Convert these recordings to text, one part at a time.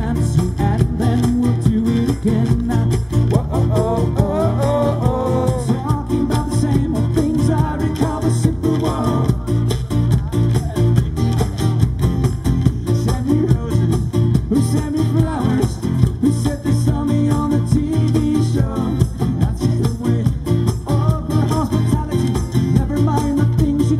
answer and then we'll do it again.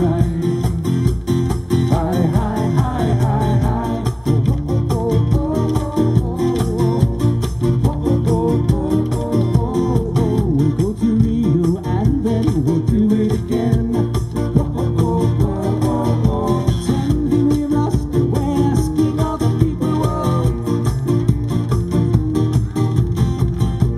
time.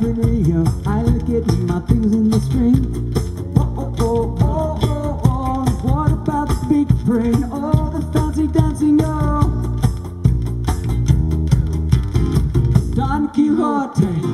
I look at my things in the string. Oh, oh, oh, oh, oh, oh. What about the big brain? Oh, the fancy dancing girl. Don Quixote.